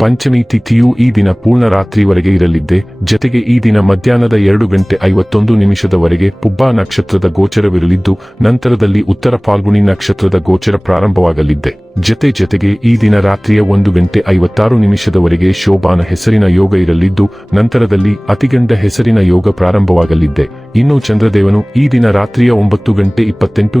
ಪಂಚಮಿ ತಿಥಿಯು ಈ ದಿನ ಪೂರ್ಣ ರಾತ್ರಿವರೆಗೆ ಇರಲಿದ್ದೆ. ಜತೆಗೆ ಈ ದಿನ ಮಧ್ಯಾಹ್ನದ ಎರಡು ಗಂಟೆ ಐವತ್ತೊಂದು ನಿಮಿಷದವರೆಗೆ ಪುಬ್ಬಾ ನಕ್ಷತ್ರದ ಗೋಚರವಿರಲಿದ್ದು, ನಂತರದಲ್ಲಿ ಉತ್ತರ ಫಾಲ್ಗುಣಿ ನಕ್ಷತ್ರದ ಗೋಚರ ಪ್ರಾರಂಭವಾಗಲಿದ್ದೆ. ಜತೆ ಜತೆಗೆ ಈ ದಿನ ರಾತ್ರಿಯ ಒಂದು ಗಂಟೆ ಐವತ್ತಾರು ನಿಮಿಷದವರೆಗೆ ಶೋಭಾನ ಹೆಸರಿನ ಯೋಗ ಇರಲಿದ್ದು, ನಂತರದಲ್ಲಿ ಅತಿಗಂಡ ಹೆಸರಿನ ಯೋಗ ಪ್ರಾರಂಭವಾಗಲಿದ್ದೆ. ಇನ್ನು ಚಂದ್ರದೇವನು ಈ ದಿನ ರಾತ್ರಿಯ ಒಂಬತ್ತು ಗಂಟೆ ಇಪ್ಪತ್ತೆಂಟು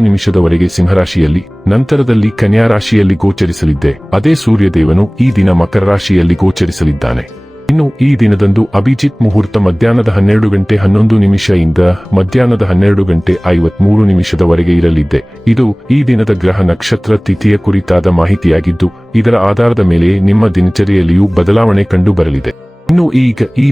ನಿಮಿಷದವರೆಗೆ ಸಿಂಹರಾಶಿಯಲ್ಲಿ, ನಂತರದಲ್ಲಿ ಕನ್ಯಾ ರಾಶಿಯಲ್ಲಿ ಗೋಚರಿಸಲಿದ್ದೆ. ಅದೇ ಸೂರ್ಯದೇವನು ಈ ದಿನ ಮಕರ ರಾಶಿಯಲ್ಲಿ ಗೋಚರಿಸಲಿದ್ದಾನೆ. ಇನ್ನು ಈ ದಿನದಂದು ಅಭಿಜಿತ್ ಮುಹೂರ್ತ ಮಧ್ಯಾಹ್ನದ ಹನ್ನೆರಡು ಗಂಟೆ ಹನ್ನೊಂದು ನಿಮಿಷದಿಂದ ಮಧ್ಯಾಹ್ನದ ಹನ್ನೆರಡು ಗಂಟೆ ಐವತ್ಮೂರು ನಿಮಿಷದವರೆಗೆ ಇರಲಿದೆ. ಇದು ಈ ದಿನದ ಗ್ರಹ ನಕ್ಷತ್ರ ತಿಥಿಯ ಕುರಿತಾದ ಮಾಹಿತಿಯಾಗಿದ್ದು, ಇದರ ಆಧಾರದ ಮೇಲೆ ನಿಮ್ಮ ದಿನಚರಿಯಲ್ಲಿಯೂ ಬದಲಾವಣೆ ಕಂಡು ಬರಲಿದೆ ಇನ್ನು ಈಗ ಈ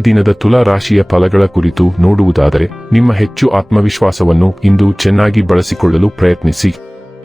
ದಿನದ ತುಲಾ ರಾಶಿಯ ಫಲಗಳ ಕುರಿತು ನೋಡುವುದಾದರೆ, ನಿಮ್ಮ ಹೆಚ್ಚು ಆತ್ಮವಿಶ್ವಾಸವನ್ನು ಇಂದು ಚೆನ್ನಾಗಿ ಬಳಸಿಕೊಳ್ಳಲು ಪ್ರಯತ್ನಿಸಿ.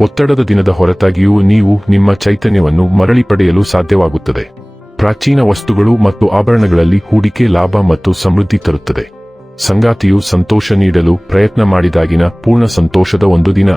ಒತ್ತಡದ ದಿನದ ಹೊರತಾಗಿಯೂ ನೀವು ನಿಮ್ಮ ಚೈತನ್ಯವನ್ನು ಮರಳಿ ಪಡೆಯಲು ಸಾಧ್ಯವಾಗುತ್ತದೆ. ಪ್ರಾಚೀನ ವಸ್ತುಗಳು ಮತ್ತು ಆಭರಣಗಳಲ್ಲಿ ಹೂಡಿಕೆ ಲಾಭ ಮತ್ತು ಸಮೃದ್ಧಿ ತರುತ್ತದೆ. ಸಂಗಾತಿಯು ಸಂತೋಷ ನೀಡಲು ಪ್ರಯತ್ನ ಮಾಡಿದಾಗಿನ ಪೂರ್ಣ ಸಂತೋಷದ ಒಂದು ದಿನ.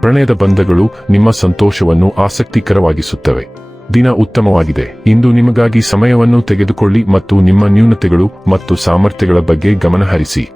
ಪ್ರಣಯದ ಬಂಧಗಳು ನಿಮ್ಮ ಸಂತೋಷವನ್ನು ಆಸಕ್ತಿಕರವಾಗಿಸುತ್ತವೆ. ದಿನ ಉತ್ತಮವಾಗಿದೆ. ಇಂದು ನಿಮಗಾಗಿ ಸಮಯವನ್ನು ತೆಗೆದುಕೊಳ್ಳಿ ಮತ್ತು ನಿಮ್ಮ ನ್ಯೂನತೆಗಳು ಮತ್ತು ಸಾಮರ್ಥ್ಯಗಳ ಬಗ್ಗೆ ಗಮನಹರಿಸಿ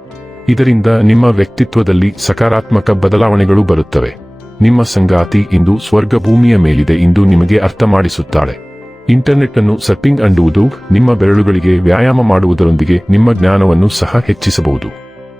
ಇದರಿಂದ ನಿಮ್ಮ ವ್ಯಕ್ತಿತ್ವದಲ್ಲಿ ಸಕಾರಾತ್ಮಕ ಬದಲಾವಣೆಗಳು ಬರುತ್ತವೆ. ನಿಮ್ಮ ಸಂಗಾತಿ ಇಂದು ಸ್ವರ್ಗಭೂಮಿಯ ಮೇಲಿದೆ ಎಂದು ನಿಮಗೆ ಅರ್ಥ ಮಾಡಿಸುತ್ತಾಳೆ ಇಂಟರ್ನೆಟ್ ಅನ್ನು ಸರ್ಪಿಂಗ್ ಅಂಡುವುದು ನಿಮ್ಮ ಬೆರಳುಗಳಿಗೆ ವ್ಯಾಯಾಮ ಮಾಡುವುದರೊಂದಿಗೆ ನಿಮ್ಮ ಜ್ಞಾನವನ್ನು ಸಹ ಹೆಚ್ಚಿಸಬಹುದು.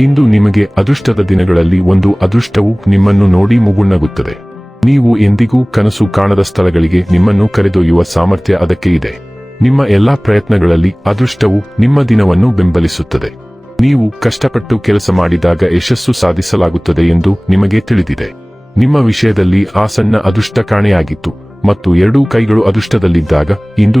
ಇಂದು ನಿಮಗೆ ಅದೃಷ್ಟದ ದಿನಗಳಲ್ಲಿ ಒಂದು ಅದೃಷ್ಟವು ನಿಮ್ಮನ್ನು ನೋಡಿ ಮುಗುಣ್ಣಗುತ್ತದೆ. ನೀವು ಎಂದಿಗೂ ಕನಸು ಕಾಣದ ಸ್ಥಳಗಳಿಗೆ ನಿಮ್ಮನ್ನು ಕರೆದೊಯ್ಯುವ ಸಾಮರ್ಥ್ಯ ಅದಕ್ಕೆ ಇದೆ. ನಿಮ್ಮ ಎಲ್ಲಾ ಪ್ರಯತ್ನಗಳಲ್ಲಿ ಅದೃಷ್ಟವು ನಿಮ್ಮ ದಿನವನ್ನು ಬೆಂಬಲಿಸುತ್ತದೆ. ನೀವು ಕಷ್ಟಪಟ್ಟು ಕೆಲಸ ಮಾಡಿದಾಗ ಯಶಸ್ಸು ಸಾಧಿಸಲಾಗುತ್ತದೆ ಎಂದು ನಿಮಗೆ ತಿಳಿದಿದೆ. ನಿಮ್ಮ ವಿಷಯದಲ್ಲಿ ಆ ಸಣ್ಣ ಅದೃಷ್ಟ ಕಾಣೆಯಾಗಿತ್ತು. ಮತ್ತು ಎರಡೂ ಕೈಗಳು ಅದೃಷ್ಟದಲ್ಲಿದ್ದಾಗ ಇಂದು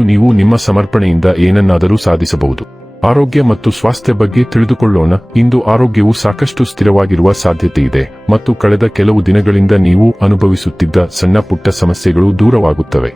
ನೀವು ನಿಮ್ಮ ಸಮರ್ಪಣೆಯಿಂದ ಏನನ್ನಾದರೂ ಸಾಧಿಸಬಹುದು. ಆರೋಗ್ಯ ಮತ್ತು ಸ್ವಾಸ್ಥ್ಯ ಬಗ್ಗೆ ತಿಳಿದುಕೊಳ್ಳೋಣ. ಇಂದು ಆರೋಗ್ಯವು ಸಾಕಷ್ಟು ಸ್ಥಿರವಾಗಿರುವ ಸಾಧ್ಯತೆ ಇದೆ ಮತ್ತು ಕಳೆದ ಕೆಲವು ದಿನಗಳಿಂದ ನೀವು ಅನುಭವಿಸುತ್ತಿದ್ದ ಸಣ್ಣ ಪುಟ್ಟ ಸಮಸ್ಯೆಗಳು ದೂರವಾಗುತ್ತವೆ.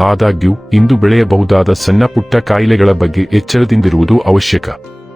ಆದಾಗ್ಯೂ, ಇಂದು ಬೆಳೆಯಬಹುದಾದ ಸಣ್ಣ ಪುಟ್ಟ ಕಾಯಿಲೆಗಳ ಬಗ್ಗೆ ಎಚ್ಚರದಿಂದಿರುವುದು ಅವಶ್ಯಕ.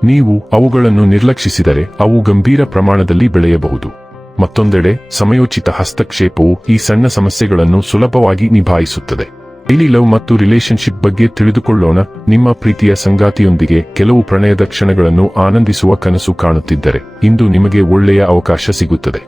ನೀವು ಅವುಗಳನ್ನು ನಿರ್ಲಕ್ಷಿಸಿದರೆ ಅವು ಗಂಭೀರ ಪ್ರಮಾಣದಲ್ಲಿ ಬೆಳೆಯಬಹುದು. ಮತ್ತೊಂದೆಡೆ ಸಮಯೋಚಿತ ಹಸ್ತಕ್ಷೇಪವು ಈ ಸಣ್ಣ ಸಮಸ್ಯೆಗಳನ್ನು ಸುಲಭವಾಗಿ ನಿಭಾಯಿಸುತ್ತದೆ. ಡೈಲಿ ಲವ್ ಮತ್ತು ರಿಲೇಶನ್ಶಿಪ್ ಬಗ್ಗೆ ತಿಳಿದುಕೊಳ್ಳೋಣ. ನಿಮ್ಮ ಪ್ರೀತಿಯ ಸಂಗಾತಿಯೊಂದಿಗೆ ಕೆಲವು ಪ್ರಣಯದ ಕ್ಷಣಗಳನ್ನು ಆನಂದಿಸುವ ಕನಸು ಕಾಣುತ್ತಿದ್ದರೆ, ಇಂದು ನಿಮಗೆ ಒಳ್ಳೆಯ ಅವಕಾಶ ಸಿಗುತ್ತದೆ.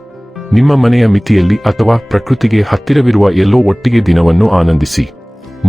ನಿಮ್ಮ ಮನೆಯ ಮಿತಿಯಲ್ಲಿ ಅಥವಾ ಪ್ರಕೃತಿಗೆ ಹತ್ತಿರವಿರುವ ಎಲ್ಲೋ ಒಟ್ಟಿಗೆ ದಿನವನ್ನು ಆನಂದಿಸಿ.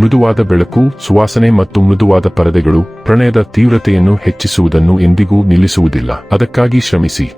ಮೃದುವಾದ ಬೆಳಕು, ಸುವಾಸನೆ ಮತ್ತು ಮೃದುವಾದ ಪರದೆಗಳು, ಪ್ರಣಯದ ತೀವ್ರತೆಯನ್ನು ಹೆಚ್ಚಿಸುವುದನ್ನು ಎಂದಿಗೂ ನಿಲ್ಲಿಸುವುದಿಲ್ಲ. ಅದಕ್ಕಾಗಿ ಶ್ರಮಿಸಿ.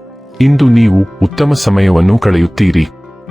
ಇಂದು ನೀವು ಉತ್ತಮ ಸಮಯವನ್ನು ಕಳೆಯುತ್ತೀರಿ.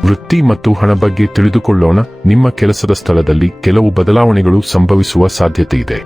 ವೃತ್ತಿ ಮತ್ತು ಹಣ ಬಗ್ಗೆ ತಿಳಿದುಕೊಳ್ಳೋಣ. ನಿಮ್ಮ ಕೆಲಸದ ಸ್ಥಳದಲ್ಲಿ ಕೆಲವು ಬದಲಾವಣೆಗಳು ಸಂಭವಿಸುವ ಸಾಧ್ಯತೆ ಇದೆ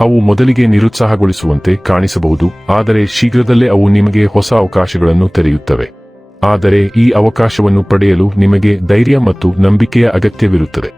ಅವು ಮೊದಲಿಗೆ ನಿರುತ್ಸಾಹಗೊಳಿಸುವಂತೆ ಕಾಣಿಸಬಹುದು, ಆದರೆ ಶೀಘ್ರದಲ್ಲೇ ಅವು ನಿಮಗೆ ಹೊಸ ಅವಕಾಶಗಳನ್ನು ತೆರೆಯುತ್ತವೆ. ಆದರೆ ಈ ಅವಕಾಶವನ್ನು ಪಡೆಯಲು ನಿಮಗೆ ಧೈರ್ಯ ಮತ್ತು ನಂಬಿಕೆಯ ಅಗತ್ಯವಿರುತ್ತದೆ.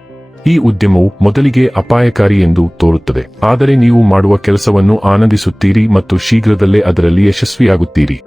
ಈ ಉದ್ಯಮವು ಮೊದಲಿಗೆ ಅಪಾಯಕಾರಿ ಎಂದು ತೋರುತ್ತದೆ. ಆದರೆ ನೀವು ಮಾಡುವ ಕೆಲಸವನ್ನು ಆನಂದಿಸುತ್ತೀರಿ ಮತ್ತು ಶೀಘ್ರದಲ್ಲೇ ಅದರಲ್ಲಿ ಯಶಸ್ವಿಯಾಗುತ್ತೀರಿ.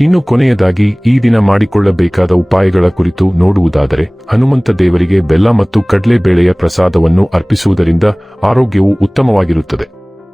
ಇನ್ನು ಕೊನೆಯದಾಗಿ ಈ ದಿನ ಮಾಡಿಕೊಳ್ಳಬೇಕಾದ ಉಪಾಯಗಳ ಕುರಿತು ನೋಡುವುದಾದರೆ, ಹನುಮಂತ ದೇವರಿಗೆ ಬೆಲ್ಲ ಮತ್ತು ಕಡಲೆಬೇಳೆಯ ಪ್ರಸಾದವನ್ನು ಅರ್ಪಿಸುವುದರಿಂದ ಆರೋಗ್ಯವು ಉತ್ತಮವಾಗಿರುತ್ತದೆ.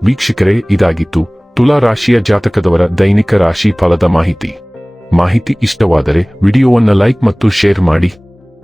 ವೀಕ್ಷಕರೇ, ಇದಾಗಿತ್ತು ತುಲಾ ರಾಶಿಯ ಜಾತಕದವರ ದೈನಿಕ ರಾಶಿ ಫಲದ ಮಾಹಿತಿ. ಮಾಹಿತಿ ಇಷ್ಟವಾದರೆ ವಿಡಿಯೋವನ್ನು ಲೈಕ್ ಮತ್ತು ಶೇರ್ ಮಾಡಿ.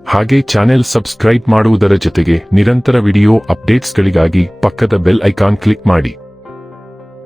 ಹಾಗೆ ಚಾನೆಲ್ ಸಬ್ಸ್ಕ್ರೈಬ್ ಮಾಡುವುದರ ಜೊತೆಗೆ ನಿರಂತರ ವಿಡಿಯೋ ಅಪ್ಡೇಟ್ಸ್ಗಳಿಗಾಗಿ ಪಕ್ಕದ ಬೆಲ್ ಐಕಾನ್ ಕ್ಲಿಕ್ ಮಾಡಿ.